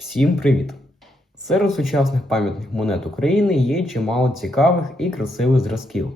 Всім привіт! Серед сучасних пам'ятних монет України є чимало цікавих і красивих зразків.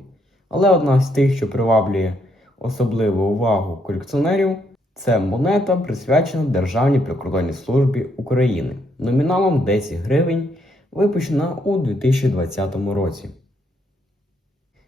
Але одна з тих, що приваблює особливу увагу колекціонерів, це монета, присвячена Державній прикордонній службі України номіналом 10 гривень, випущена у 2020 році.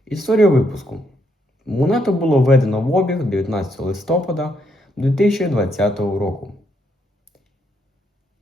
Історія випуску. Монету було введено в обіг 19 листопада 2020 року.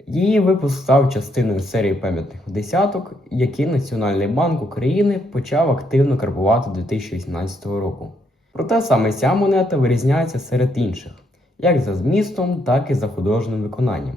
Її випуск став частиною серії пам'ятних десяток, які Національний банк України почав активно карбувати 2018 року. Проте саме ця монета вирізняється серед інших, як за змістом, так і за художнім виконанням.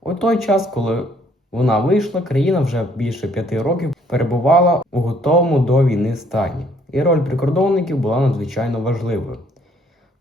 У той час, коли вона вийшла, країна вже більше п'яти років перебувала у готовому до війни стані, і роль прикордонників була надзвичайно важливою.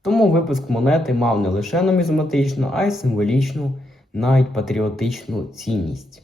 Тому випуск монети мав не лише нумізматичну, а й символічну навіть патріотичну цінність.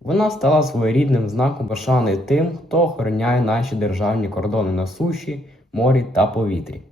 Вона стала своєрідним знаком пошани тим, хто охороняє наші державні кордони на суші, морі та повітрі.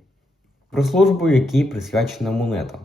Про службу, якій присвячена монета.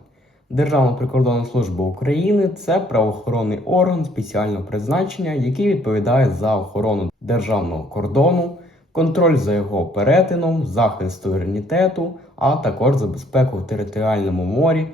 Державна прикордонна служба України це правоохоронний орган спеціального призначення, який відповідає за охорону державного кордону, контроль за його перетином, захист суверенітету, а також за безпеку в територіальному морі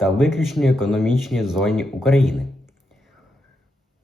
та виключній економічній зоні України.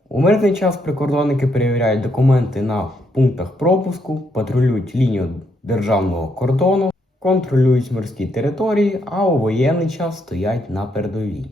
У мирний час прикордонники перевіряють документи на пунктах пропуску, патрулюють лінію державного кордону, контролюють морські території, а у воєнний час стоять на передовій,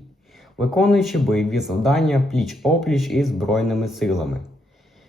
виконуючи бойові завдання пліч-опліч із Збройними силами.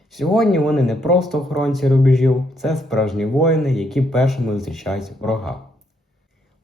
Сьогодні вони не просто охоронці рубежів, це справжні воїни, які першими зустрічають ворога.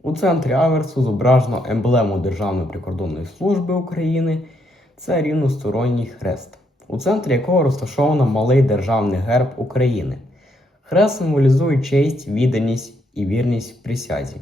У центрі аверсу зображено емблему Державної прикордонної служби України. Це рівносторонній хрест, у центрі якого розташовано малий державний герб України. Хрест символізує честь, відданість і вірність присязі.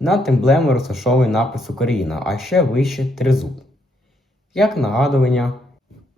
Над емблемою розташований напис Україна, а ще вище тризуб. Як нагадування,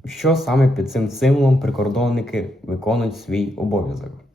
що саме під цим символом прикордонники виконують свій обов'язок.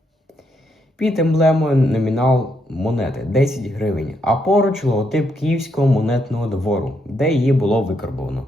Під емблемою номінал монети 10 гривень, а поруч логотип Київського монетного двору, де її було викарбовано.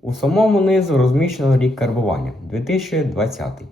У самому низу розміщено рік карбування 2020.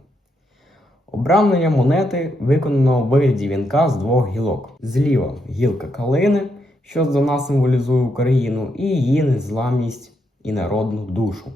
Обрамлення монети виконано у вигляді вінка з двох гілок. Зліва гілка калини, що здавна символізує Україну, і її незламність і народну душу.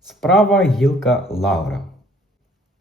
Справа гілка лавра.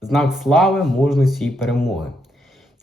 Знак слави, мужності і перемоги.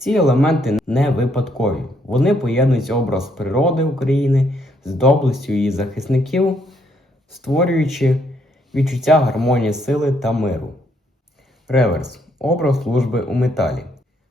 Ці елементи не випадкові. Вони поєднують образ природи України з доблестю її захисників, створюючи відчуття гармонії сили та миру. Реверс образ служби у металі.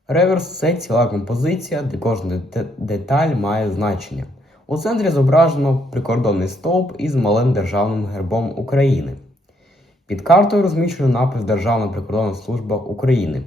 Реверс це ціла композиція, де кожна деталь має значення. У центрі зображено прикордонний стовп із малим державним гербом України. Під картою розміщено напис Державна прикордонна служба України.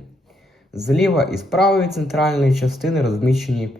Зліва і з правої центральної частини розміщені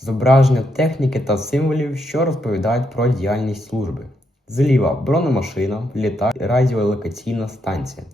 зображення техніки та символів, що розповідають про діяльність служби. Зліва бронемашина, літа і радіолокаційна станція,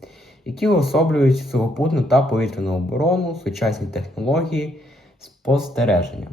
які уособлюють сухопутну та повітряну оборону, сучасні технології, спостереження.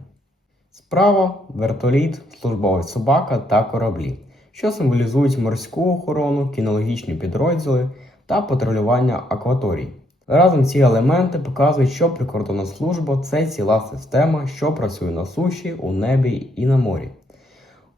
Справа вертоліт, службова собака та кораблі, що символізують морську охорону, кінологічні підрозділи та патрулювання акваторій. Разом ці елементи показують, що прикордонна служба це ціла система, що працює на суші, у небі і на морі.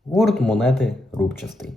Гурт монети рубчастий.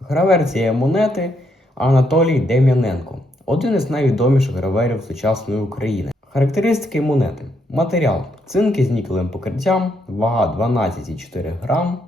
Гравер цієї монети Анатолій Дем'яненко, один із найвідоміших граверів сучасної України. Характеристики монети. Матеріал цинки з нікелевим покриттям, вага 12,4 грам,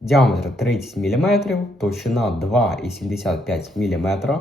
діаметр 30 мм, товщина 2,75 мм,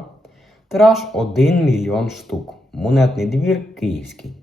тираж 1 мільйон штук. Монетний двір київський.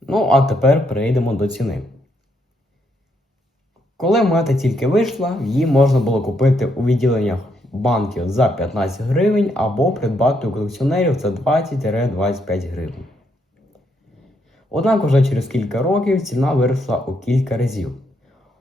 Ну, а тепер перейдемо до ціни. Коли монета тільки вийшла, її можна було купити у відділеннях банків за 15 гривень або придбати у колекціонерів за 20-25 гривень. Однак уже через кілька років ціна виросла у кілька разів.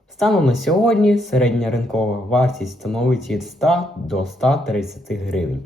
Станом на сьогодні середня ринкова вартість становить від 100 до 130 гривень.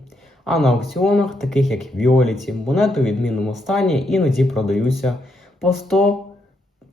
А на аукціонах, таких як Віоліті, монети у відмінному стані іноді продаються по 100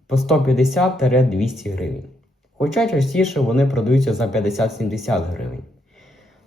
по 150-200 гривень. Хоча частіше вони продаються за 50-70 гривень.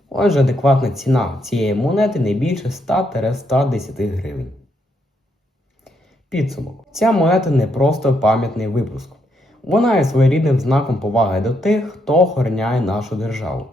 Отже, адекватна ціна цієї монети не більше 100-110 гривень. Підсумок. Ця монета не просто пам'ятний випуск. Вона є своєрідним знаком поваги до тих, хто охороняє нашу державу.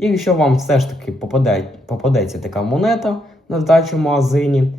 І якщо вам все ж таки попаде, попадеться така монета на здачу в магазині,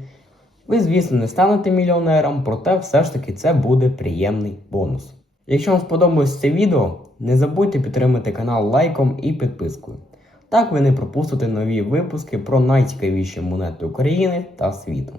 ви, звісно, не станете мільйонером, проте все ж таки це буде приємний бонус. Якщо вам сподобалось це відео, не забудьте підтримати канал лайком і підпискою. Так ви не пропустите нові випуски про найцікавіші монети України та світу.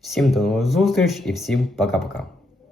Всім до нових зустріч і всім пока-пока.